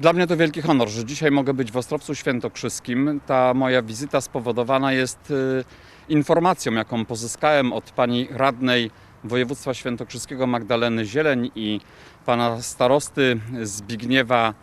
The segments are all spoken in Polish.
Dla mnie to wielki honor, że dzisiaj mogę być w Ostrowcu Świętokrzyskim. Ta moja wizyta spowodowana jest y, informacją, jaką pozyskałem od pani radnej województwa świętokrzyskiego Magdaleny Zieleń i pana starosty Zbigniewa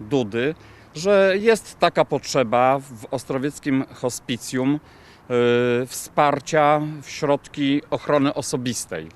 Dudy, że jest taka potrzeba w ostrowieckim hospicjum y, wsparcia w środki ochrony osobistej.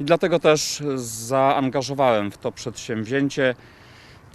I dlatego też zaangażowałem w to przedsięwzięcie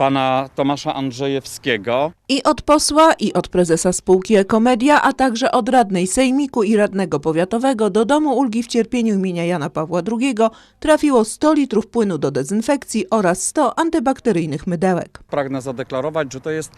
pana Tomasza Andrzejewskiego. I od posła, i od prezesa spółki Ekomedia, a także od radnej Sejmiku i radnego powiatowego do Domu Ulgi w Cierpieniu imienia Jana Pawła II trafiło 100 litrów płynu do dezynfekcji oraz 100 antybakteryjnych mydełek. Pragnę zadeklarować, że to jest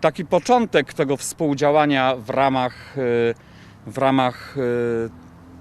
taki początek tego współdziałania w ramach, y, w ramach y,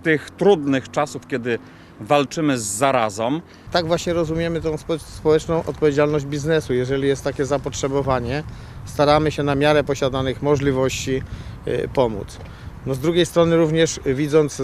tych trudnych czasów, kiedy walczymy z zarazą. Tak właśnie rozumiemy tą spo- społeczną odpowiedzialność biznesu. Jeżeli jest takie zapotrzebowanie, staramy się na miarę posiadanych możliwości y, pomóc. No z drugiej strony również y, widząc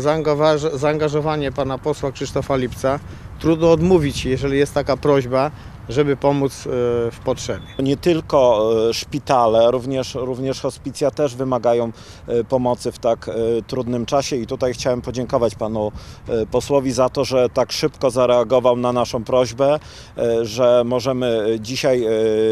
zaangażowanie pana posła Krzysztofa Lipca, trudno odmówić, jeżeli jest taka prośba, żeby pomóc y, w potrzebie. Nie tylko e, szpitale, również, również hospicja też wymagają e, pomocy w tak e, trudnym czasie i tutaj chciałem podziękować panu e, posłowi za to, że tak szybko zareagował na naszą prośbę, e, że możemy dzisiaj e,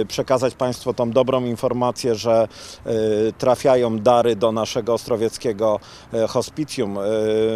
przekazać państwu tą dobrą informację, że e, trafiają dary do naszego ostrowieckiego e, hospicjum. E,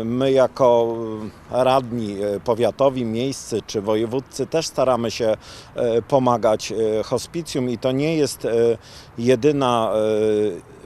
My jako e, radni e, powiatowi, miejscy czy wojewódcy też staramy się e, pomagać e, hospicjum i to nie jest e, jedyna e,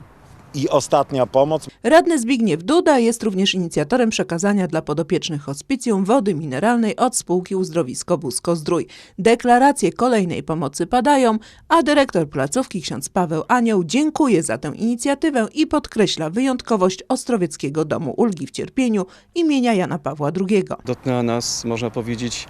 i ostatnia pomoc. Radny Zbigniew Duda jest również inicjatorem przekazania dla podopiecznych hospicjum wody mineralnej od spółki Uzdrowisko Busko-Zdrój. Deklaracje kolejnej pomocy padają, a dyrektor placówki ksiądz Paweł Anioł dziękuję za tę inicjatywę i podkreśla wyjątkowość Ostrowieckiego Domu Ulgi w Cierpieniu imienia Jana Pawła II. dotknęła nas, można powiedzieć,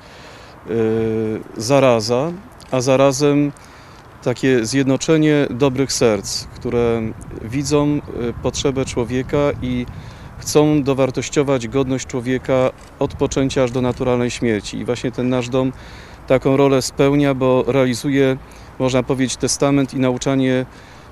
zaraza, a zarazem takie zjednoczenie dobrych serc, które widzą y, potrzebę człowieka i chcą dowartościować godność człowieka od poczęcia aż do naturalnej śmierci. I właśnie ten nasz dom taką rolę spełnia, bo realizuje, można powiedzieć, testament i nauczanie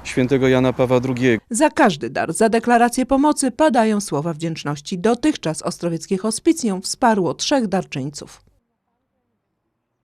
świętego Jana Pawła II. Za każdy dar, za deklarację pomocy padają słowa wdzięczności. Dotychczas Ostrowieckie Hospicjum wsparło trzech darczyńców.